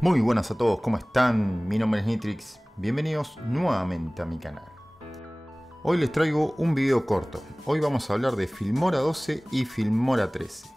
Muy buenas a todos, ¿cómo están? Mi nombre es Nitrix, bienvenidos nuevamente a mi canal. Hoy les traigo un video corto, hoy vamos a hablar de Filmora 12 y Filmora 13.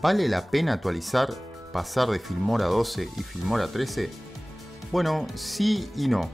¿Vale la pena actualizar, pasar de Filmora 12 y Filmora 13? Bueno, sí y no.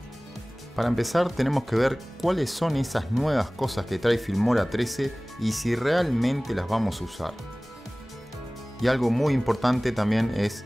Para empezar tenemos que ver cuáles son esas nuevas cosas que trae Filmora 13 y si realmente las vamos a usar. Y algo muy importante también es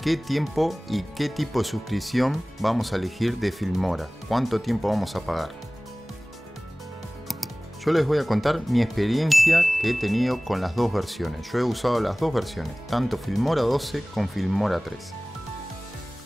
qué tiempo y qué tipo de suscripción vamos a elegir de Filmora, cuánto tiempo vamos a pagar. Yo les voy a contar mi experiencia que he tenido con las dos versiones. Yo he usado las dos versiones, tanto Filmora 12 con Filmora 13.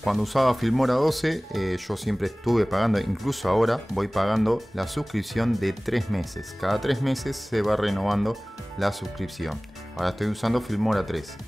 Cuando usaba Filmora 12, eh, yo siempre estuve pagando, incluso ahora voy pagando la suscripción de 3 meses. Cada 3 meses se va renovando la suscripción. Ahora estoy usando Filmora 13.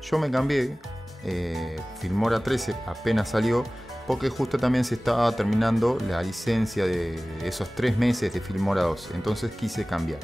Yo me cambié eh, Filmora 13 apenas salió porque justo también se estaba terminando la licencia de esos tres meses de Filmora 2, entonces quise cambiar.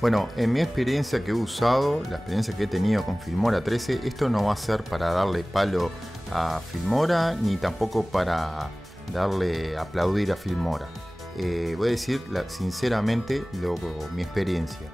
Bueno, en mi experiencia que he usado, la experiencia que he tenido con Filmora 13, esto no va a ser para darle palo a Filmora ni tampoco para darle aplaudir a Filmora. Eh, voy a decir sinceramente lo, mi experiencia.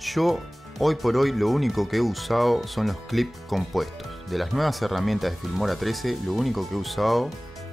Yo hoy por hoy lo único que he usado son los clips compuestos de las nuevas herramientas de Filmora 13, lo único que he usado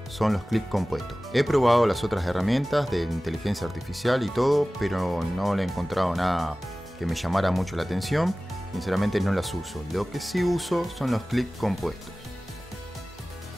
son los clips compuestos. He probado las otras herramientas de inteligencia artificial y todo, pero no le he encontrado nada que me llamara mucho la atención. Sinceramente no las uso. Lo que sí uso son los clips compuestos.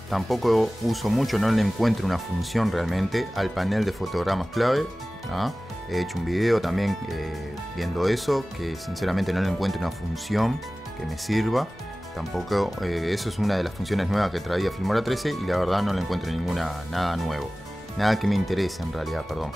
Tampoco uso mucho, no le encuentro una función realmente al panel de fotogramas clave. ¿ah? He hecho un video también eh, viendo eso, que sinceramente no le encuentro una función que me sirva. Tampoco, eh, eso es una de las funciones nuevas que traía Filmora 13 y la verdad no le encuentro ninguna, nada nuevo. Nada que me interese en realidad, perdón.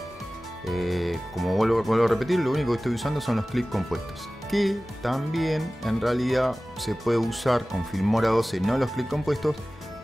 Eh, como vuelvo, vuelvo, a repetir, lo único que estoy usando son los clips compuestos. Que también en realidad se puede usar con Filmora 12, no los clips compuestos,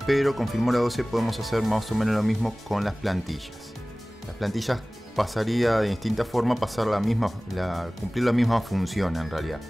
pero con Filmora 12 podemos hacer más o menos lo mismo con las plantillas. Las plantillas pasaría de distinta forma, pasar la misma, la, cumplir la misma función en realidad.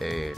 Eh,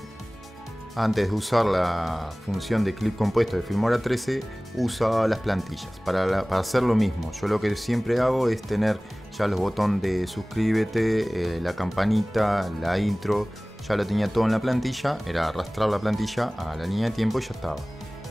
antes de usar la función de clip compuesto de Filmora 13, usaba las plantillas para, hacer lo mismo. Yo lo que siempre hago es tener ya los botones de suscríbete, eh, la campanita, la intro, ya lo tenía todo en la plantilla, era arrastrar la plantilla a la línea de tiempo y ya estaba.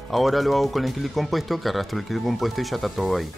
Ahora lo hago con el clip compuesto, que arrastro el clip compuesto y ya está todo ahí.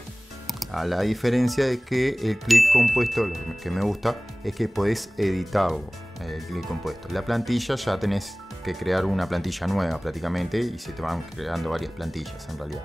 A la diferencia de que el clip compuesto, lo que me gusta, es que podés editarlo, el clip compuesto. La plantilla ya tenés que crear una plantilla nueva prácticamente y se te van creando varias plantillas en realidad.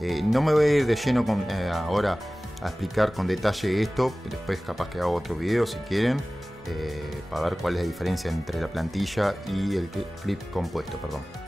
Eh, no me voy a ir de lleno con, eh, ahora a explicar con detalle esto, después capaz que hago otro video si quieren, eh, para ver cuál es la diferencia entre la plantilla y el clip compuesto. Perdón.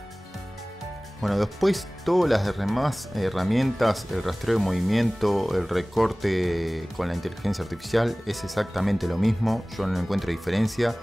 Bueno, después todas las demás herramientas, el rastreo de movimiento, el recorte con la inteligencia artificial es exactamente lo mismo, yo no encuentro diferencia.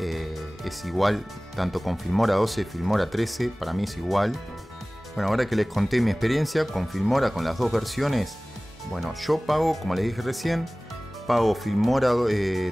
Eh, es igual tanto con Filmora 12 Filmora 13, para mí es igual. Bueno, ahora que les conté mi experiencia con Filmora, con las dos versiones, bueno, yo pago, como les dije recién, pago Filmora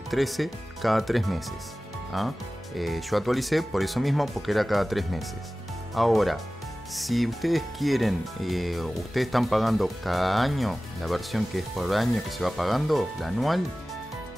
13 eh, cada tres meses. ¿ah? Eh, yo actualicé por eso mismo, porque era cada tres meses. Ahora, si ustedes quieren, ustedes están pagando cada año, la versión que es por año que se va pagando, la anual,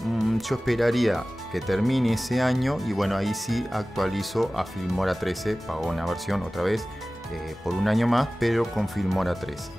mm, yo esperaría que termine ese año y bueno, ahí sí actualizo a Filmora 13, pago una versión otra vez eh, por un año más, pero con Filmora 13.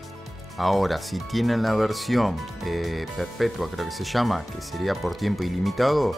Ahora, si tienen la versión eh, perpetua, creo que se llama, que sería por tiempo ilimitado,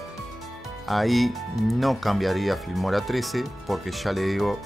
ahí no cambiaría Filmora 13 porque ya le digo,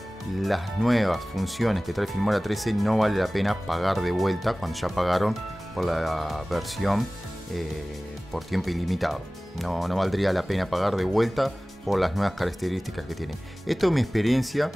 las nuevas funciones que trae Filmora 13 no vale la pena pagar de vuelta cuando ya pagaron por la versión eh, por tiempo ilimitado. No, no valdría la pena pagar de vuelta por las nuevas características que tiene. Esto es mi experiencia.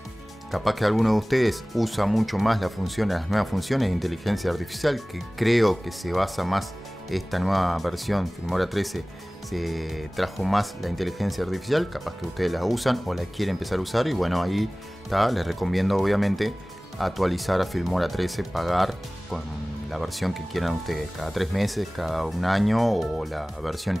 Capaz que alguno de ustedes usa mucho más la función, las nuevas funciones de inteligencia artificial, que creo que se basa más esta nueva versión, Filmora 13, se trajo más la inteligencia artificial, capaz que ustedes la usan o la quieren empezar a usar y bueno, ahí está, les recomiendo obviamente actualizar a Filmora 13, pagar con la versión que quieran ustedes, cada tres meses, cada un año o la versión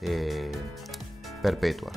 eh, perpetua.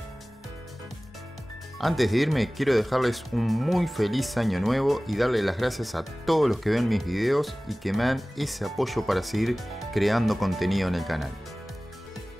Antes de irme quiero dejarles un muy feliz año nuevo y darle las gracias a todos los que ven mis videos y que me dan ese apoyo para seguir creando contenido en el canal.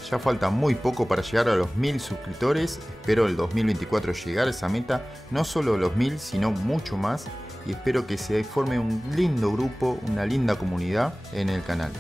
Ya falta muy poco para llegar a los 1000 suscriptores, espero el 2024 llegar a esa meta, no solo los 1000 sino mucho más y espero que se forme un lindo grupo, una linda comunidad en el canal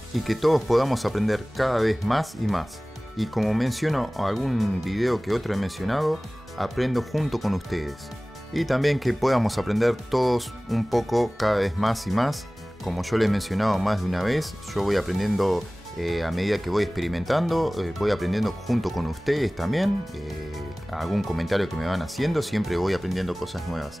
y que todos podamos aprender cada vez más y más. Y como menciono algún video que otro he mencionado, aprendo junto con ustedes. Y también que podamos aprender todos un poco cada vez más y más. Como yo les he mencionado más de una vez, yo voy aprendiendo eh, a medida que voy experimentando, eh, voy aprendiendo junto con ustedes también. Eh, algún comentario que me van haciendo, siempre voy aprendiendo cosas nuevas.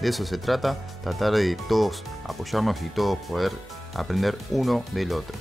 De eso se trata, tratar de todos apoyarnos y todos poder aprender uno del otro.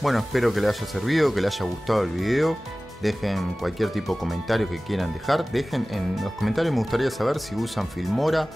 Bueno, espero que les haya servido, que les haya gustado el video dejen cualquier tipo de comentario que quieran dejar. Dejen en los comentarios, me gustaría saber si usan Filmora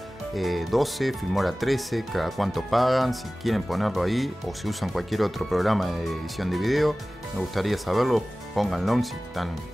12, eh, Filmora 13, cada cuánto pagan, si quieren ponerlo ahí o si usan cualquier otro programa de edición de video. Me gustaría saberlo, pónganlo si,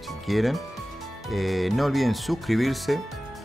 si quieren. Eh, no olviden suscribirse,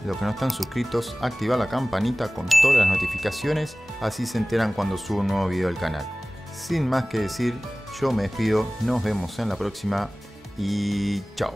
los que no están suscritos, activar la campanita con todas las notificaciones, así se enteran cuando subo un nuevo video al canal. Sin más que decir, yo me despido, nos vemos en la próxima y chao.